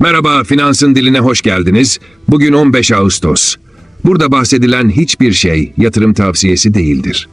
Merhaba, Finansın Diline hoş geldiniz. Bugün 15 Ağustos. Burada bahsedilen hiçbir şey yatırım tavsiyesi değildir.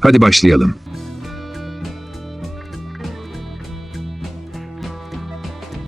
Hadi başlayalım.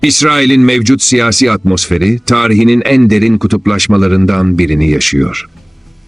İsrail'in mevcut siyasi atmosferi tarihinin en derin kutuplaşmalarından birini yaşıyor.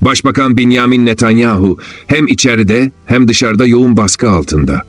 Başbakan Benjamin Netanyahu hem içeride hem dışarıda yoğun baskı altında.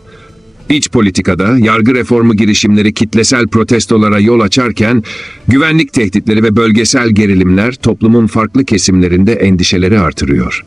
İç politikada yargı reformu girişimleri kitlesel protestolara yol açarken güvenlik tehditleri ve bölgesel gerilimler toplumun farklı kesimlerinde endişeleri artırıyor.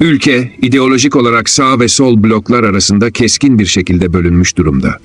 Ülke ideolojik olarak sağ ve sol bloklar arasında keskin bir şekilde bölünmüş durumda.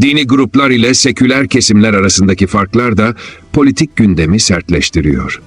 Dini gruplar ile seküler kesimler arasındaki farklar da politik gündemi sertleştiriyor.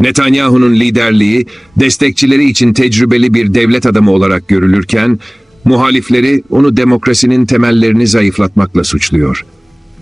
Netanyahu'nun liderliği destekçileri için tecrübeli bir devlet adamı olarak görülürken muhalifleri onu demokrasinin temellerini zayıflatmakla suçluyor.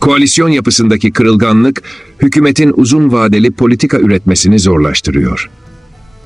Koalisyon yapısındaki kırılganlık hükümetin uzun vadeli politika üretmesini zorlaştırıyor.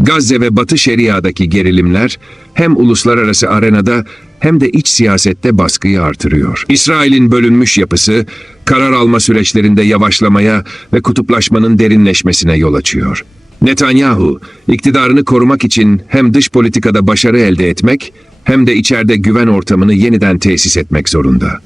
Gazze ve Batı Şeria'daki gerilimler hem uluslararası arenada hem de iç siyasette baskıyı artırıyor. İsrail'in bölünmüş yapısı karar alma süreçlerinde yavaşlamaya ve kutuplaşmanın derinleşmesine yol açıyor. Netanyahu, iktidarını korumak için hem dış politikada başarı elde etmek hem de içeride güven ortamını yeniden tesis etmek zorunda.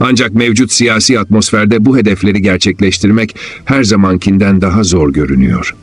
Ancak mevcut siyasi atmosferde bu hedefleri gerçekleştirmek her zamankinden daha zor görünüyor.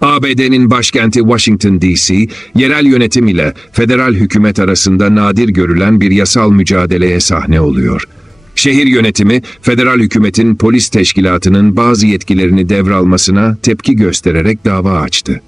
ABD'nin başkenti Washington DC, yerel yönetim ile federal hükümet arasında nadir görülen bir yasal mücadeleye sahne oluyor. Şehir yönetimi, federal hükümetin polis teşkilatının bazı yetkilerini devralmasına tepki göstererek dava açtı.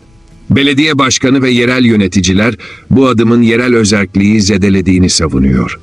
Belediye başkanı ve yerel yöneticiler bu adımın yerel özerkliği zedelediğini savunuyor.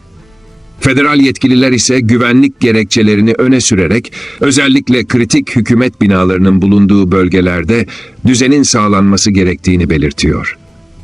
Federal yetkililer ise güvenlik gerekçelerini öne sürerek özellikle kritik hükümet binalarının bulunduğu bölgelerde düzenin sağlanması gerektiğini belirtiyor.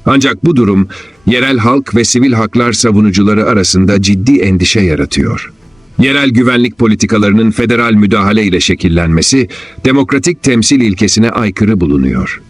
Ancak bu durum yerel halk ve sivil haklar savunucuları arasında ciddi endişe yaratıyor. Yerel güvenlik politikalarının federal müdahale ile şekillenmesi demokratik temsil ilkesine aykırı bulunuyor.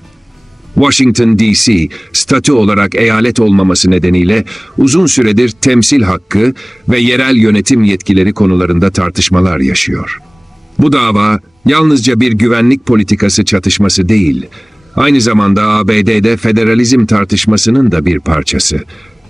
Washington DC, statü olarak eyalet olmaması nedeniyle uzun süredir temsil hakkı ve yerel yönetim yetkileri konularında tartışmalar yaşıyor. Bu dava yalnızca bir güvenlik politikası çatışması değil, aynı zamanda ABD'de federalizm tartışmasının da bir parçası.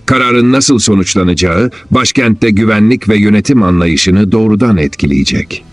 Kararın nasıl sonuçlanacağı başkentte güvenlik ve yönetim anlayışını doğrudan etkileyecek.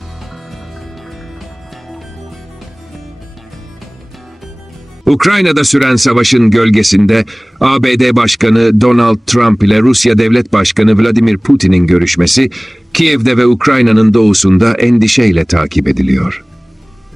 Ukrayna'da süren savaşın gölgesinde ABD Başkanı Donald Trump ile Rusya Devlet Başkanı Vladimir Putin'in görüşmesi Kiev'de ve Ukrayna'nın doğusunda endişeyle takip ediliyor.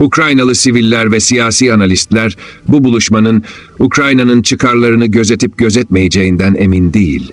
Ukraynalı siviller ve siyasi analistler bu buluşmanın Ukrayna'nın çıkarlarını gözetip gözetmeyeceğinden emin değil.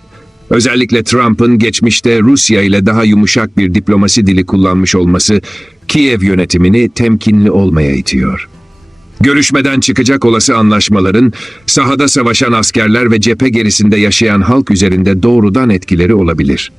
Özellikle Trump'ın geçmişte Rusya ile daha yumuşak bir diplomasi dili kullanmış olması Kiev yönetimini temkinli olmaya itiyor. Görüşmeden çıkacak olası anlaşmaların sahada savaşan askerler ve cephe gerisinde yaşayan halk üzerinde doğrudan etkileri olabilir.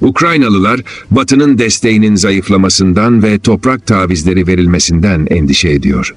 Ukraynalılar Batı'nın desteğinin zayıflamasından ve toprak tavizleri verilmesinden endişe ediyor.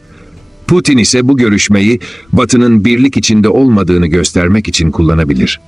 Putin ise bu görüşmeyi Batı'nın birlik içinde olmadığını göstermek için kullanabilir.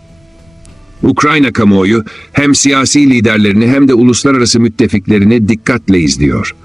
Ukrayna kamuoyu hem siyasi liderlerini hem de uluslararası müttefiklerini dikkatle izliyor.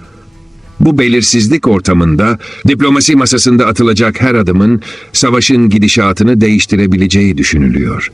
Bu belirsizlik ortamında diplomasi masasında atılacak her adımın savaşın gidişatını değiştirebileceği düşünülüyor.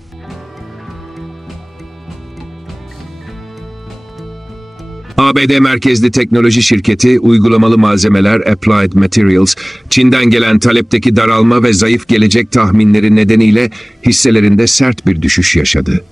ABD merkezli teknoloji şirketi uygulamalı malzemeler Applied Materials, Çin'den gelen talepteki daralma ve zayıf gelecek tahminleri nedeniyle hisselerinde sert bir düşüş yaşadı.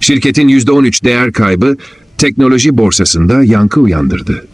Şirketin %13 değer kaybı teknoloji borsasında yankı uyandırdı.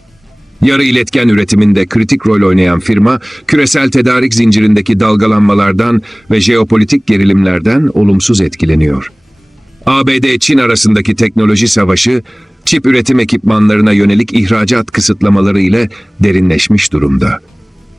Yarı iletken üretiminde kritik rol oynayan firma, küresel tedarik zincirindeki dalgalanmalardan ve jeopolitik gerilimlerden olumsuz etkileniyor. ABD-Çin arasındaki teknoloji savaşı, çip üretim ekipmanlarına yönelik ihracat kısıtlamaları ile derinleşmiş durumda.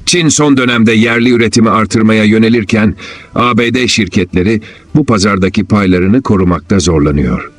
Çin son dönemde yerli üretimi artırmaya yönelirken, ABD şirketleri bu pazardaki paylarını korumakta zorlanıyor.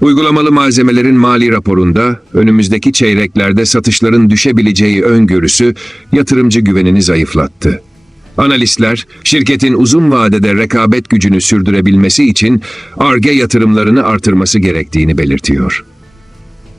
Uygulamalı malzemelerin mali raporunda önümüzdeki çeyreklerde satışların düşebileceği öngörüsü yatırımcı güvenini zayıflattı. Analistler, şirketin uzun vadede rekabet gücünü sürdürebilmesi için ARGE yatırımlarını artırması gerektiğini belirtiyor.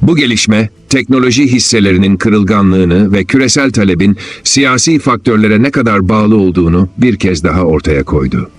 Bu gelişme, teknoloji hisselerinin kırılganlığını ve küresel talebin siyasi faktörlere ne kadar bağlı olduğunu bir kez daha ortaya koydu.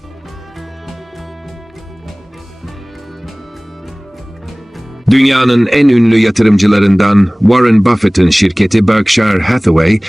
Dünyanın en ünlü yatırımcılarından Warren Buffett'ın şirketi Berkshire Hathaway,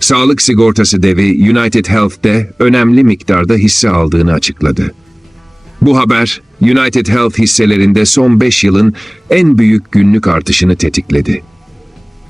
sağlık sigortası devi United Health'te önemli miktarda hisse aldığını açıkladı. Bu haber, United Health hisselerinde son 5 yılın en büyük günlük artışını tetikledi.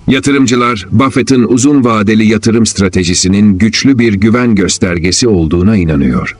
Yatırımcılar, Buffett'ın uzun vadeli yatırım stratejisinin güçlü bir güven göstergesi olduğuna inanıyor.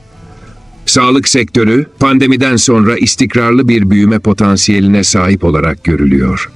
Sağlık sektörü, pandemiden sonra istikrarlı bir büyüme potansiyeline sahip olarak görülüyor.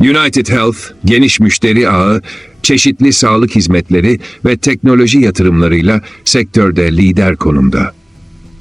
United Health, geniş müşteri ağı, çeşitli sağlık hizmetleri ve teknoloji yatırımlarıyla sektörde lider konumda.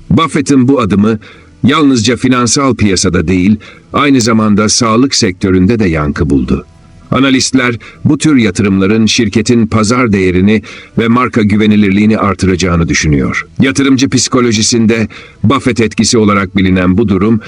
Buffett'ın bu adımı yalnızca finansal piyasada değil, aynı zamanda sağlık sektöründe de yankı buldu. Analistler bu tür yatırımların şirketin pazar değerini ve marka güvenilirliğini artıracağını düşünüyor. Yatırımcı psikolojisinde Buffett etkisi olarak bilinen bu durum,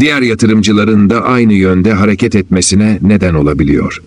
diğer yatırımcıların da aynı yönde hareket etmesine neden olabiliyor.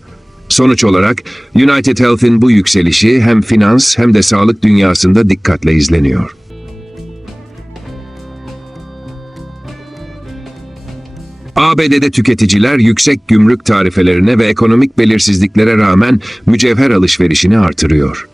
Sonuç olarak United Health'in bu yükselişi hem finans hem de sağlık dünyasında dikkatle izleniyor. ABD'de tüketiciler yüksek gümrük tarifelerine ve ekonomik belirsizliklere rağmen mücevher alışverişini artırıyor.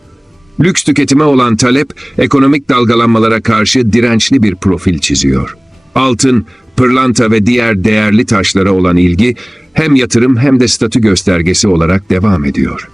Lüks tüketime olan talep, ekonomik dalgalanmalara karşı dirençli bir profil çiziyor. Altın, pırlanta ve diğer değerli taşlara olan ilgi hem yatırım hem de statü göstergesi olarak devam ediyor.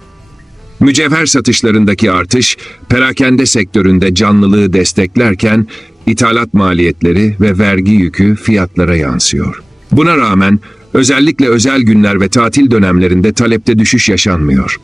Mücevher satışlarındaki artış, perakende sektöründe canlılığı desteklerken, ithalat maliyetleri ve vergi yükü fiyatlara yansıyor. Buna rağmen özellikle özel günler ve tatil dönemlerinde talepte düşüş yaşanmıyor.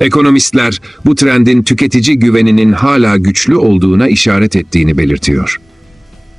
Ekonomistler bu trendin tüketici güveninin hala güçlü olduğuna işaret ettiğini belirtiyor.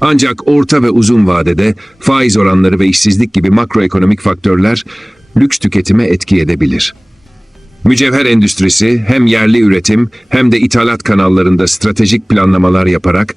Ancak orta ve uzun vadede faiz oranları ve işsizlik gibi makroekonomik faktörler lüks tüketime etki edebilir. Mücevher endüstrisi hem yerli üretim hem de ithalat kanallarında stratejik planlamalar yaparak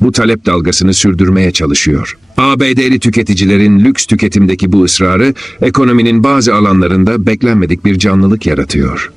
bu talep dalgasını sürdürmeye çalışıyor. ABD'li tüketicilerin lüks tüketimdeki bu ısrarı ekonominin bazı alanlarında beklenmedik bir canlılık yaratıyor.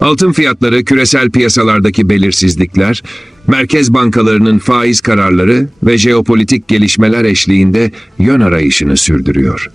Altın fiyatları, küresel piyasalardaki belirsizlikler, merkez bankalarının faiz kararları ve jeopolitik gelişmeler eşliğinde yön arayışını sürdürüyor.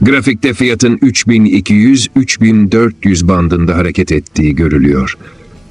Grafikte fiyatın 3200-3400 bandında hareket ettiği görülüyor.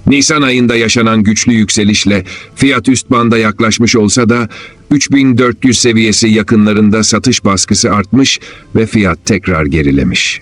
Nisan ayında yaşanan güçlü yükselişle fiyat üst banda yaklaşmış olsa da 3400 seviyesi yakınlarında satış baskısı artmış ve fiyat tekrar gerilemiş.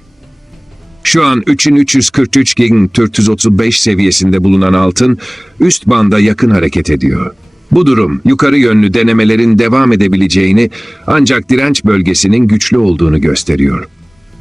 Şu an 3343 gegen 435 seviyesinde bulunan altın üst banda yakın hareket ediyor. Bu durum yukarı yönlü denemelerin devam edebileceğini ancak direnç bölgesinin güçlü olduğunu gösteriyor.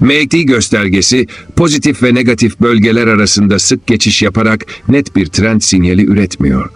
MACD göstergesi pozitif ve negatif bölgeler arasında sık geçiş yaparak net bir trend sinyali üretmiyor.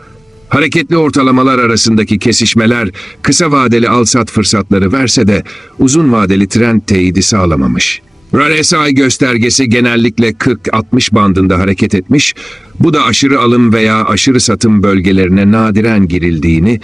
Hareketli ortalamalar arasındaki kesişmeler kısa vadeli al-sat fırsatları verse de uzun vadeli trend teyidi sağlamamış. RSI göstergesi genellikle 40-60 bandında hareket etmiş, bu da aşırı alım veya aşırı satım bölgelerine nadiren girildiğini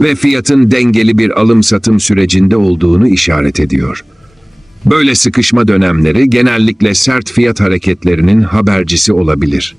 ve fiyatın dengeli bir alım-satım sürecinde olduğunu işaret ediyor. Böyle sıkışma dönemleri genellikle sert fiyat hareketlerinin habercisi olabilir.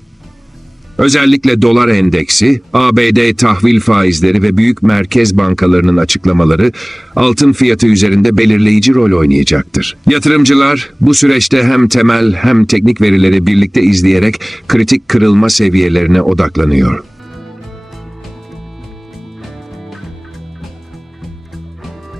Özellikle dolar endeksi, ABD tahvil faizleri ve büyük merkez bankalarının açıklamaları altın fiyatı üzerinde belirleyici rol oynayacaktır. Yatırımcılar bu süreçte hem temel hem teknik verileri birlikte izleyerek kritik kırılma seviyelerine odaklanıyor.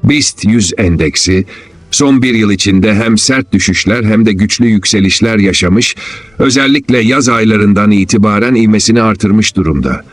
BIST 100 endeksi son bir yıl içinde hem sert düşüşler hem de güçlü yükselişler yaşamış, özellikle yaz aylarından itibaren ivmesini artırmış durumda.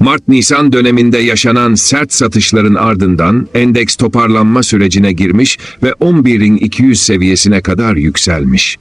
Mart-Nisan döneminde yaşanan sert satışların ardından endeks toparlanma sürecine girmiş ve 11'in 200 seviyesine kadar yükselmiş.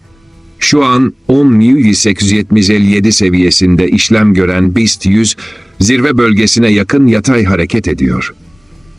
Şu an 10.877 seviyesinde işlem gören BIST 100 zirve bölgesine yakın yatay hareket ediyor.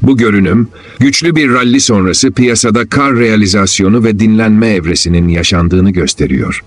Bu görünüm, güçlü bir ralli sonrası piyasada kar realizasyonu ve dinlenme evresinin yaşandığını gösteriyor.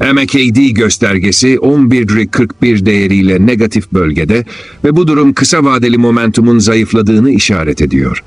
MACD göstergesi 11.41 değeriyle negatif bölgede ve bu durum kısa vadeli momentumun zayıfladığını işaret ediyor.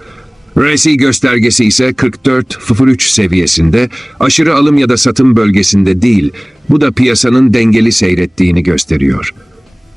RSI göstergesi ise 44.03 seviyesinde, aşırı alım ya da satım bölgesinde değil, bu da piyasanın dengeli seyrettiğini gösteriyor.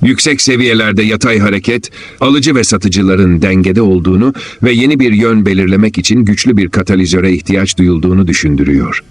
Yüksek seviyelerde yatay hareket, alıcı ve satıcıların dengede olduğunu ve yeni bir yön belirlemek için güçlü bir katalizöre ihtiyaç duyulduğunu düşündürüyor.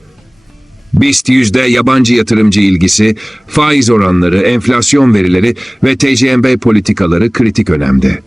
BIST yüzde yabancı yatırımcı ilgisi, faiz oranları, enflasyon verileri ve TCMB politikaları kritik önemde.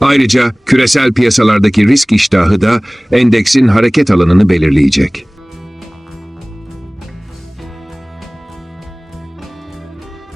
Ayrıca küresel piyasalardaki risk iştahı da endeksin hareket alanını belirleyecek.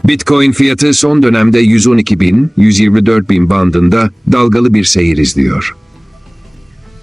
Bitcoin fiyatı son dönemde 112 bin, 124 bin bandında dalgalı bir seyir izliyor.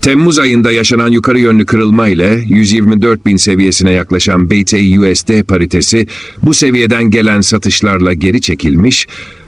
Temmuz ayında yaşanan yukarı yönlü kırılma ile 124 bin seviyesine yaklaşan BTUSD paritesi bu seviyeden gelen satışlarla geri çekilmiş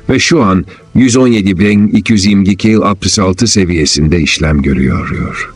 ve şu an 117.222.66 seviyesinde işlem görüyor.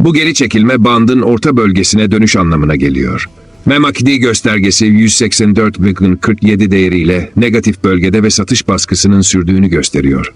Bu geri çekilme bandın orta bölgesine dönüş anlamına geliyor. MACD göstergesi 184,47 değeriyle negatif bölgede ve satış baskısının sürdüğünü gösteriyor.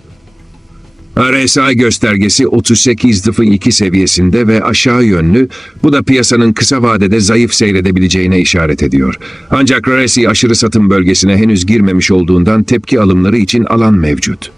RSI göstergesi 38.02 seviyesinde ve aşağı yönlü, bu da piyasanın kısa vadede zayıf seyredebileceğine işaret ediyor. Ancak RSI aşırı satım bölgesine henüz girmemiş olduğundan tepki alımları için alan mevcut.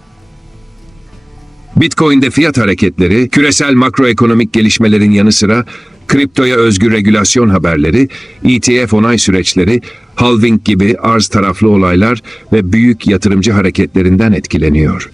Bitcoin'de fiyat hareketleri, küresel makroekonomik gelişmelerin yanı sıra kriptoya özgü regülasyon haberleri, ETF onay süreçleri, halving gibi arz taraflı olaylar ve büyük yatırımcı hareketlerinden etkileniyor.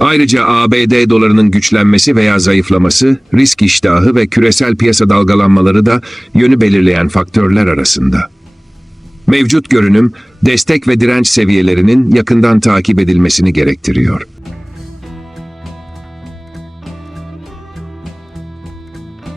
Ayrıca ABD dolarının güçlenmesi veya zayıflaması, risk iştahı ve küresel piyasa dalgalanmaları da yönü belirleyen faktörler arasında. Mevcut görünüm, destek ve direnç seviyelerinin yakından takip edilmesini gerektiriyor.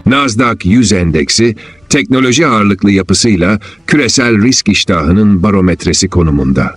Nasdaq 100 endeksi, teknoloji ağırlıklı yapısıyla küresel risk iştahının barometresi konumunda.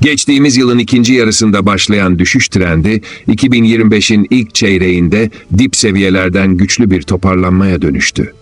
Geçtiğimiz yılın ikinci yarısında başlayan düşüş trendi, 2025'in ilk çeyreğinde dip seviyelerden güçlü bir toparlanmaya dönüştü.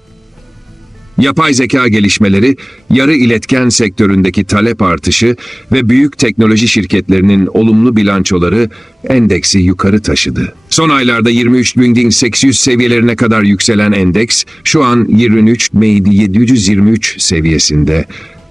Yapay zeka gelişmeleri, yarı iletken sektöründeki talep artışı ve büyük teknoloji şirketlerinin olumlu bilançoları endeksi yukarı taşıdı. Son aylarda 23.800 seviyelerine kadar yükselen endeks şu an 23.723 seviyesinde.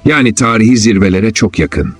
Yani tarihi zirvelere çok yakın.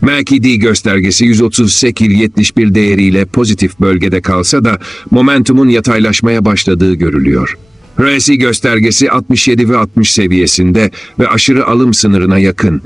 MACD göstergesi 138.71 değeriyle pozitif bölgede kalsa da momentumun yataylaşmaya başladığı görülüyor. RSI göstergesi 67 ve 60 seviyesinde ve aşırı alım sınırına yakın.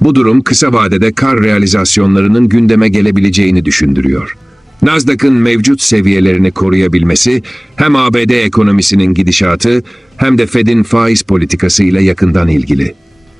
Bu durum kısa vadede kar realizasyonlarının gündeme gelebileceğini düşündürüyor. Nasdaq'ın mevcut seviyelerini koruyabilmesi hem ABD ekonomisinin gidişatı hem de Fed'in faiz politikası ile yakından ilgili.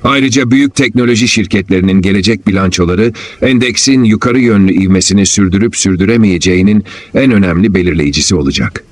Ayrıca büyük teknoloji şirketlerinin gelecek bilançoları endeksin yukarı yönlü ivmesini sürdürüp sürdüremeyeceğinin en önemli belirleyicisi olacak.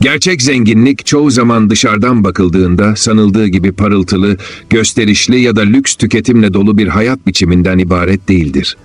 Gerçek zenginlik çoğu zaman dışarıdan bakıldığında sanıldığı gibi parıltılı, gösterişli ya da lüks tüketimle dolu bir hayat biçiminden ibaret değildir.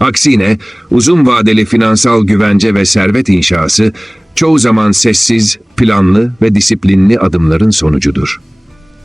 Aksine uzun vadeli finansal güvence ve servet inşası çoğu zaman sessiz, planlı ve disiplinli adımların sonucudur.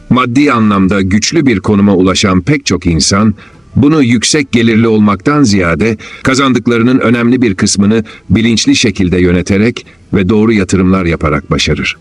Maddi anlamda güçlü bir konuma ulaşan pek çok insan bunu yüksek gelirli olmaktan ziyade kazandıklarının önemli bir kısmını bilinçli şekilde yöneterek ve doğru yatırımlar yaparak başarır.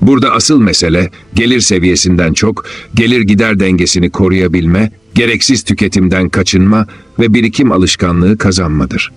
Burada asıl mesele gelir seviyesinden çok gelir gider dengesini koruyabilme, gereksiz tüketimden kaçınma ve birikim alışkanlığı kazanmadır.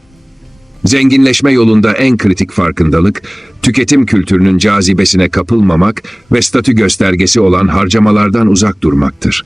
Zenginleşme yolunda en kritik farkındalık, tüketim kültürünün cazibesine kapılmamak ve statü göstergesi olan harcamalardan uzak durmaktır.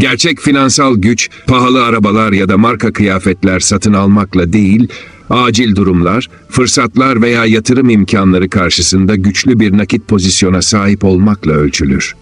Gerçek finansal güç, pahalı arabalar ya da marka kıyafetler satın almakla değil, acil durumlar, fırsatlar veya yatırım imkanları karşısında güçlü bir nakit pozisyona sahip olmakla ölçülür.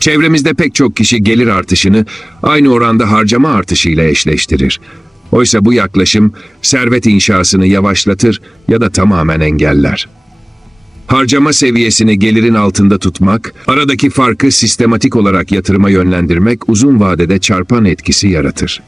Çevremizde pek çok kişi gelir artışını aynı oranda harcama artışıyla eşleştirir. Oysa bu yaklaşım servet inşasını yavaşlatır ya da tamamen engeller. Harcama seviyesini gelirin altında tutmak, aradaki farkı sistematik olarak yatırıma yönlendirmek uzun vadede çarpan etkisi yaratır.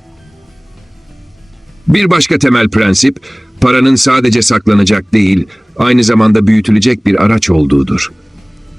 Bir başka temel prensip, paranın sadece saklanacak değil, aynı zamanda büyütülecek bir araç olduğudur.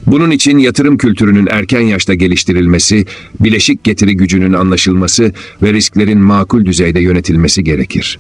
Bunun için yatırım kültürünün erken yaşta geliştirilmesi, bileşik getiri gücünün anlaşılması ve risklerin makul düzeyde yönetilmesi gerekir.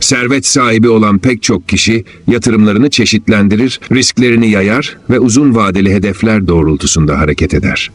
Servet sahibi olan pek çok kişi yatırımlarını çeşitlendirir, risklerini yayar ve uzun vadeli hedefler doğrultusunda hareket eder.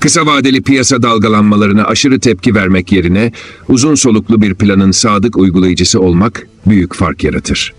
Kısa vadeli piyasa dalgalanmalarına aşırı tepki vermek yerine uzun soluklu bir planın sadık uygulayıcısı olmak büyük fark yaratır.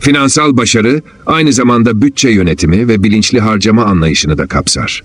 Finansal başarı aynı zamanda bütçe yönetimi ve bilinçli harcama anlayışını da kapsar.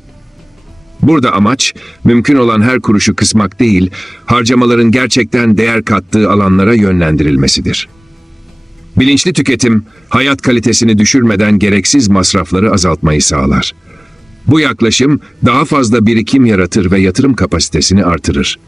Burada amaç mümkün olan her kuruşu kısmak değil, harcamaların gerçekten değer kattığı alanlara yönlendirilmesidir. Bilinçli tüketim, hayat kalitesini düşürmeden gereksiz masrafları azaltmayı sağlar. Bu yaklaşım daha fazla birikim yaratır ve yatırım kapasitesini artırır.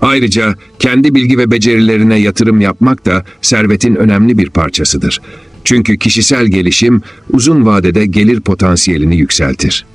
Ayrıca kendi bilgi ve becerilerine yatırım yapmak da servetin önemli bir parçasıdır. Çünkü kişisel gelişim uzun vadede gelir potansiyelini yükseltir.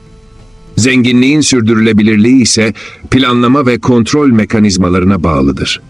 Zenginliğin sürdürülebilirliği ise planlama ve kontrol mekanizmalarına bağlıdır.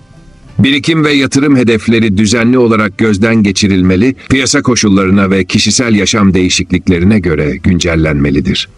Birikim ve yatırım hedefleri düzenli olarak gözden geçirilmeli, piyasa koşullarına ve kişisel yaşam değişikliklerine göre güncellenmelidir.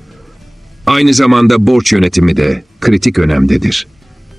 Aynı zamanda borç yönetimi de kritik önemdedir.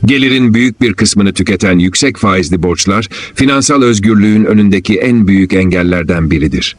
Gelirin büyük bir kısmını tüketen yüksek faizli borçlar, finansal özgürlüğün önündeki en büyük engellerden biridir.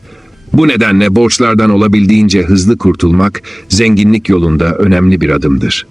Bu nedenle borçlardan olabildiğince hızlı kurtulmak, zenginlik yolunda önemli bir adımdır.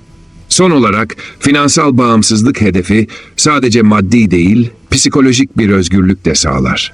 Son olarak finansal bağımsızlık hedefi sadece maddi değil, psikolojik bir özgürlük de sağlar.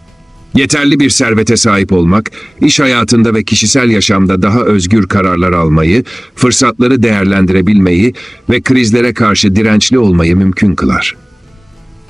Yeterli bir servete sahip olmak, iş hayatında ve kişisel yaşamda daha özgür kararlar almayı, fırsatları değerlendirebilmeyi ve krizlere karşı dirençli olmayı mümkün kılar.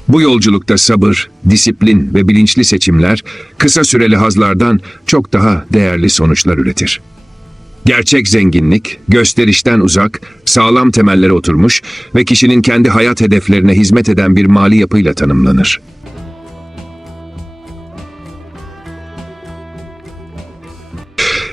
Bu yolculukta sabır, disiplin ve bilinçli seçimler kısa süreli hazlardan çok daha değerli sonuçlar üretir. Gerçek zenginlik, gösterişten uzak, sağlam temellere oturmuş ve kişinin kendi hayat hedeflerine hizmet eden bir mali yapıyla tanımlanır.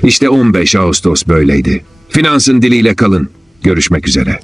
İşte 15 Ağustos böyleydi. Finansın diliyle kalın. Görüşmek üzere.